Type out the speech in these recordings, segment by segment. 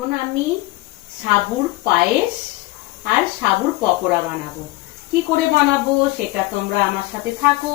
এখন আমি সাবুর পায়েস আর সাবুর পকোড়া বানাবো। কি করে বানাবো সেটা তোমরা আমার সাথে থাকো।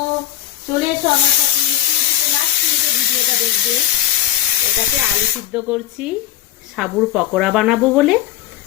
চলে এসো আমার সাথে। ভিডিওটা দেখবে। এটাকে আলু সিদ্ধ করছি। সাবুর পকোড়া বানাবো বলে।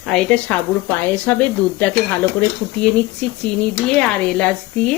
আর এটা সাবুর পায়েস হবে। দুধটাকে ভালো করে ফুটিয়ে নিচ্ছি, চিনি দিয়ে আর এলাচ দিয়ে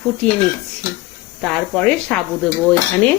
ফুটিয়ে নিচ্ছি। তারপরে সাবু দেবো এখানে।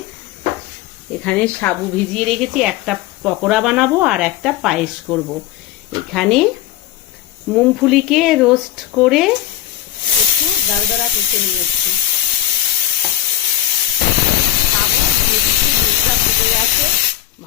এখানে সাবু ভিজিয়ে রেখেছি, একটা পকোড়া বানাবো আর একটা পায়েস করব। এখানে মুংফুলিকে রোস্ট করে একটু দরদরা পিষে নিয়েছি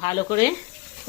ভালো করে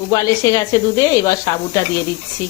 উবাল এসে গেছে দুধে, এবার সাবুটা দিয়ে দিচ্ছি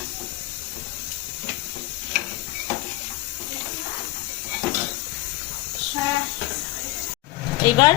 এবার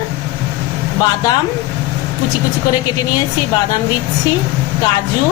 বাদাম কুচি কুচি করে কেটে নিয়েছি, বাদাম দিচ্ছি, কাজু,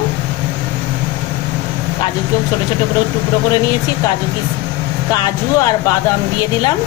কাজুকেও ছোট ছোট করে টুকরো করে নিয়েছি, কাজু কিস, কাজু আর বাদাম দিয়ে দিলাম।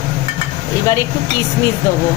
এবার একটু কিশমিশ দেবো।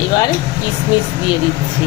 এইবার কিশমিশ দিয়ে দিচ্ছি।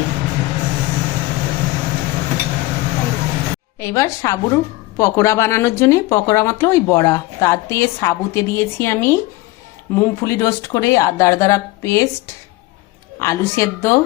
এইবার সাবুর পকোড়া বানানোর জন্য, পকোড়া মাত্র ওই বড়া। দিয়ে সাবুতে দিয়েছি আমি মুংফুলি রোস্ট করে দারদারা পেস্ট আলু সেদ্ধ,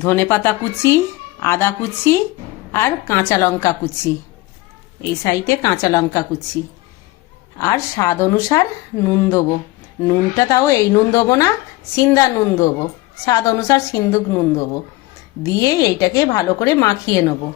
ধনে পাতা কুচি, আদা কুচি আর কাঁচা লঙ্কা কুচি। এই সাইডে কাঁচা লঙ্কা কুচি। আর স্বাদ অনুসার নুন দেবো। নুনটা তাও এই নুন দেবো না, সিন্দা নুন দেবো। স্বাদ অনুসার সিন্দুক নুন দেবো। দিয়ে এইটাকে ভালো করে মাখিয়ে নেব।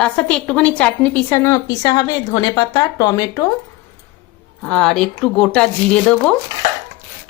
তার সাথে একটুখানি চাটনি পিসানো, পিসা হবে, ধনে পাতা, টমেটো, আর একটু গোটা জিরে দেবো।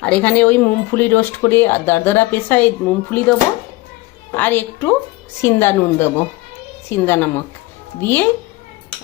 আর এখানে ওই মুংফুলি রোস্ট করে আর দরদরা পেশা এই মুংফুলি দেবো। আর একটু সিন্দা নুন দেবো, সিন্দা নামক। দিয়ে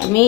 আমি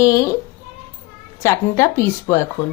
চাটনিটা পিসবো এখন,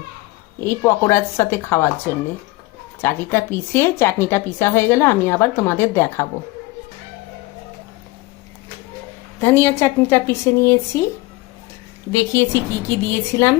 এই পকোড়ার সাথে খাওয়ার জন্যে। চাটনিটা পিষে চাটনিটা পিসা হয়ে গেলে আমি আবার তোমাদের দেখাবো। ধনিয়া চাটনিটা পিষে নিয়েছি। দেখিয়েছি কি কি দিয়েছিলাম।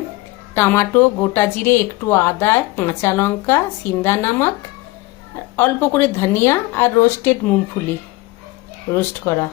টমাটো, গোটা জিরে, একটু আদা, কাঁচা লঙ্কা, সিন্দা নামক অল্প করে ধনিয়া আর রোস্টেড মুংফুলি। রোস্ট করা।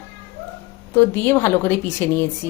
তো দিয়ে ভালো করে পিষে নিয়েছি।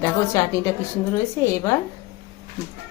দেখো চাটনিটা কি সুন্দর হয়েছে। এবার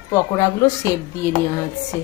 পকোড়াগুলো শেপ দিয়ে নেওয়া হচ্ছে।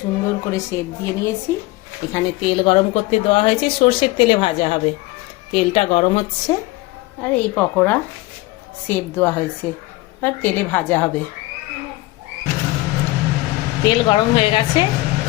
সুন্দর করে শেপ দিয়ে নিয়েছি। এখানে তেল গরম করতে দেওয়া হয়েছে। সর্ষের তেলে ভাজা হবে। তেলটা গরম হচ্ছে। আর এই পকোড়া শেপ দেওয়া হয়েছে। আর তেলে ভাজা হবে। তেল গরম হয়ে গেছে,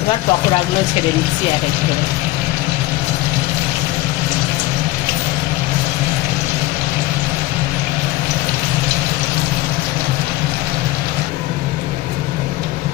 এবার পকোড়াগুলো ছেড়ে দিচ্ছি এক এক করে।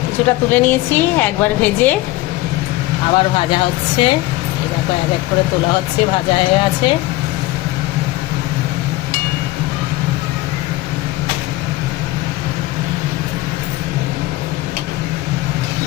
কিছুটা তুলে নিয়েছি, একবার ভেজে। আবার ভাজা হচ্ছে। দেখো এক এক করে তোলা হচ্ছে, ভাজা হয়ে আছে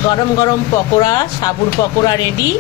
গরম গরম পকোড়া, সাবুর পকোড়া রেডি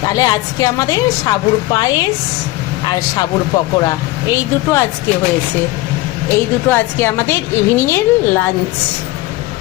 তাহলে আজকে আমাদের সাবুর পায়েস আর সাবুর পকোড়া। এই দুটো আজকে হয়েছে। এই দুটো আজকে আমাদের ইভিনিংয়ের লাঞ্চ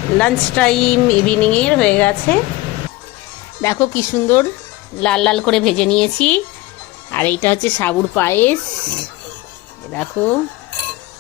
লাঞ্চ টাইম ইভিনিংয়ের হয়ে গেছে। দেখো কি সুন্দর লাল লাল করে ভেজে নিয়েছি। আর এইটা হচ্ছে সাবুর পায়েস। দেখো।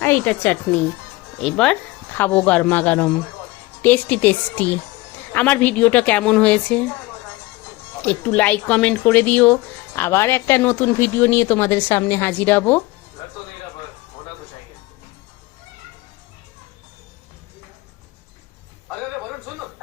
আর এইটা চাটনি। এবার খাব গরমা গরম। টেস্টি টেস্টি আমার ভিডিওটা কেমন হয়েছে একটু লাইক কমেন্ট করে দিও আবার একটা নতুন ভিডিও নিয়ে তোমাদের সামনে হাজির হবো अरे अरे वरुण सुन ना